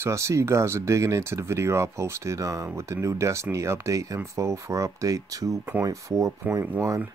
So I see you guys are digging into the video I posted uh, with the new Destiny update info for update 2.4.1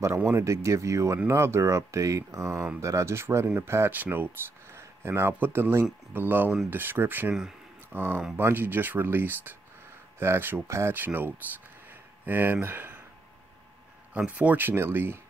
but I wanted to give you another update um, that I just read in the patch notes. And I'll put the link below in the description. Um, Bungie just released the actual patch notes. And unfortunately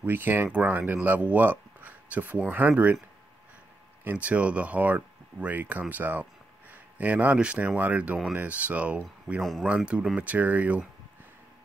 we can't grind and level up to 400 until the hard raid comes out. And I understand why they're doing this, so we don't run through the material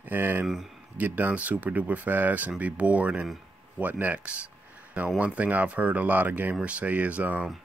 and get done super duper fast and be bored and what next. Now, one thing I've heard a lot of gamers say is, um,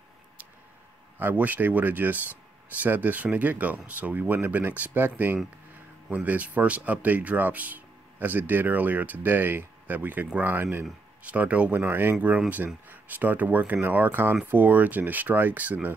I wish they would have just said this from the get go, so we wouldn't have been expecting when this first update drops, as it did earlier today, that we could grind and start to open our engrams and start to work in the Archon Forge and the strikes and the,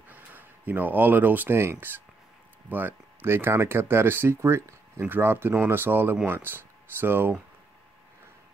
you know, all of those things. But they kind of kept that a secret and dropped it on us all at once. So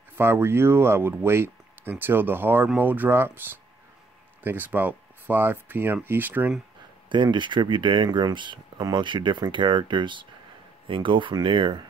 if I were you, I would wait until the hard mode drops. I think it's about 5 p.m. Eastern. Then distribute the engrams amongst your different characters and go from there.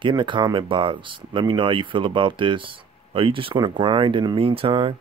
Get in the comment box. Let me know how you feel about this. Are you just going to grind in the meantime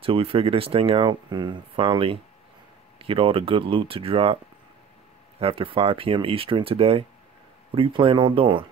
till we figure this thing out and finally get all the good loot to drop after 5 p.m. Eastern today? What are you planning on doing?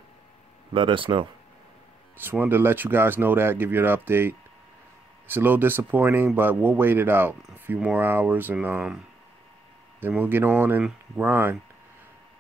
Let us know. Just wanted to let you guys know that, give you an update. It's a little disappointing, but we'll wait it out a few more hours and um, then we'll get on and grind.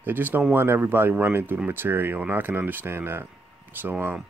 They just don't want everybody running through the material, and I can understand that. So, um,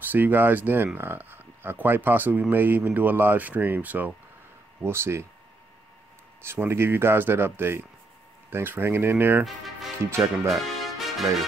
see you guys then. I, I quite possibly may even do a live stream, so we'll see. Just wanted to give you guys that update. Thanks for hanging in there. Keep checking back. Later.